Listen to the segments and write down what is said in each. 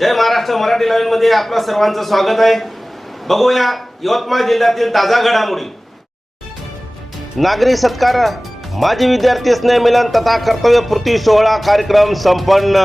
जय महाराष्ट्र. मराठी लाईव्हमध्ये आपलं सर्वांचं स्वागत आहे. बघूया यवतमाळ जिल्ह्यातील ताजा घडामोडी. नागरी सत्कार माजी विद्यार्थी स्नेह मिलन तथा कर्तव्यपूर्ती सोहळा कार्यक्रम संपन्न.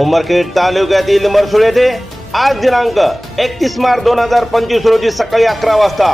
उमरखेड तालुक्यातील मरसुळ येथे आज दिनांक एकतीस मार्च दोन हजार पंचवीस रोजी सकाळी अकरा वाजता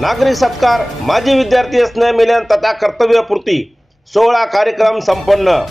नागरी सत्कार माजी विद्यार्थी स्नेह मिलन तथा कर्तव्यपूर्ती सोहळा कार्यक्रम संपन्न.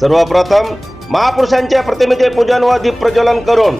सर्वप्रथम महापुरुषांच्या प्रतिमेचे पूजन व दीप प्रज्वलन करून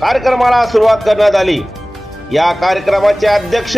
कार्यक्रमाला सुरुवात करण्यात आली. या कार्यक्रमाचे अध्यक्ष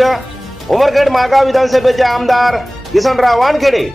उमरखेड मागाव विधानसभेचे आमदार किसनराव वानखेडे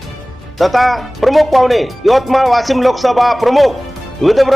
तथा प्रमुख पाहुणे यवतमाळ वाशिम लोकसभा प्रमुख विदर्भ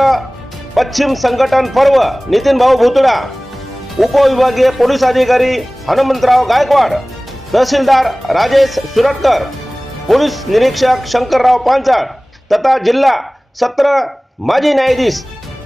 पश्चिम संघटन पर्व नितीन भाऊ भुतडा उपविभागीय पोलीस अधिकारी हनुमंतराव गायकवाड तहसीलदार राजेश सुरटकर पोलीस निरीक्षक शंकरराव पांचाळ तथा जिल्हा सत्र माजी न्यायाधीश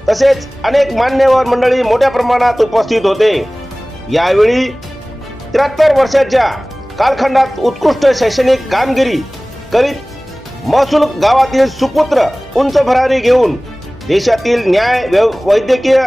तसेच अनेक मान्यवर मंडळी मोठ्या प्रमाणात उपस्थित होते. यावेळी त्र्याहत्तर वर्षाच्या कालखंडात उत्कृष्ट शैक्षणिक कामगिरी करीत महसूल गावातील सुपुत्र उंच भरारी घेऊन देशातील न्याय व्यव- वैद्यकीय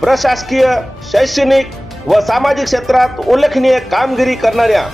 प्रशासकीय शैक्षणिक व सामाजिक क्षेत्रात उल्लेखनीय कामगिरी करणाऱ्या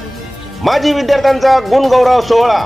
माजी विद्यार्थ्यांचा गुणगौरव सोहळा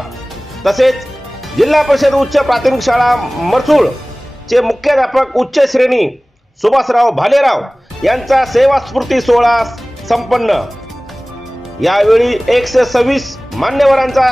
तसेच जिल्हा परिषद उच्च प्राथमिक शाळा मरसूळ चे मुख्याध्यापक उच्च श्रेणी सुभाषराव भालेराव यांचा सेवा स्फूर्ती सोहळा संपन्न. यावेळी एकशे सव्वीस मान्यवरांचा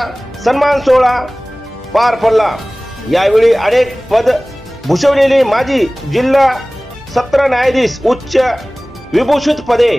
सन्मान सोहळा पार पडला. यावेळी अनेक पद भूषवलेली माजी जिल्हा सत्र न्यायाधीश उच्च विभूषित पदे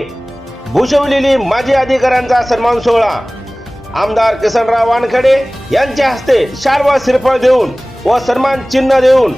भूषवलेली माजी अधिकाऱ्यांचा सन्मान सोहळा. आमदार किसनराव वानखडे यांच्या हस्ते शारवा श्रीफळ देऊन व सन्मान चिन्ह देऊन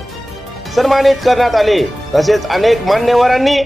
सन्मानित करण्यात आले. तसेच अनेक मान्यवरांनी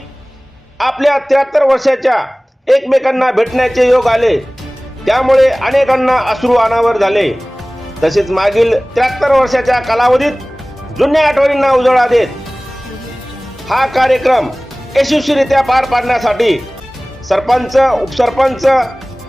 आपल्या त्र्याहत्तर वर्षाच्या एकमेकांना भेटण्याचे योग आले. त्यामुळे अनेकांना अश्रू अनावर झाले. तसेच मागील त्र्याहत्तर वर्षाच्या कालावधीत जुन्या आठवणींना उजळा देत हा कार्यक्रम यशस्वीरित्या पार पाडण्यासाठी सरपंच उपसरपंच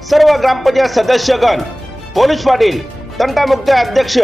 सर्व ग्रामपंचायत सदस्यगण पोलीस पाटील तंटामुक्त अध्यक्ष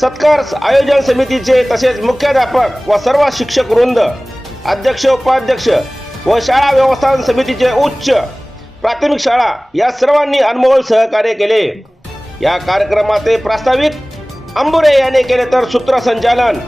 सत्कार आयोजन समितीचे तसेच मुख्याध्यापक व सर्व शिक्षक वृंद अध्यक्ष उपाध्यक्ष व शाळा व्यवस्थापन समितीचे उच्च प्राथमिक शाळा या सर्वांनी अनमोल सहकार्य केले. या कार्यक्रमाचे प्रास्ताविक अंबुरे याने केले तर सूत्रसंचालन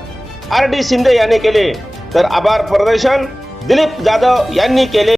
आर डी शिंदे याने केले तर आभार प्रदर्शन दिलीप जाधव यांनी केले.